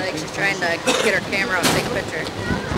I think she's trying to get her camera out and take a picture.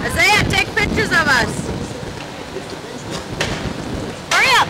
Isaiah, take pictures of us! Hurry up!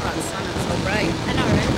Oh, the sun is so bright. I know, right?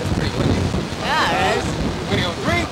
It's pretty windy. Yeah, it is. We're gonna go three,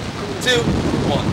two, one.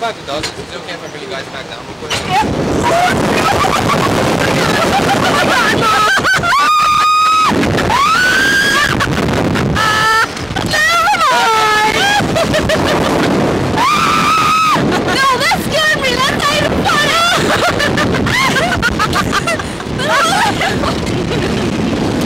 Back to dogs. Is okay if I bring you guys back down real quick? No, that scared me! That's not even funny!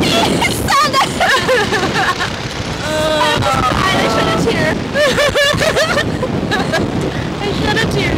You sound like... I shed a tear. I shed a tear.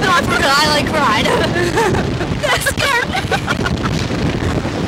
No, I forgot. I that scared me.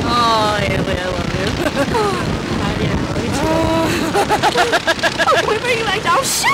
Oh, Hailey, I love you. I didn't really oh, we bring you back down. Shoo!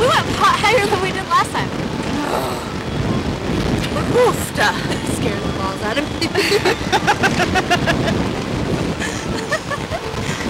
We went hot higher than we did last time. Oofta. Scared the balls out of me.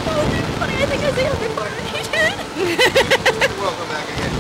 oh, funny. I think I see him before. He did. Welcome back again.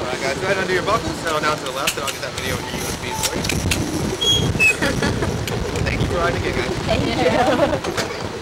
Alright guys, go ahead and undo your buckles, head on down to the left and I'll get that video on your USB for you. Thank you for riding again guys. Thank you.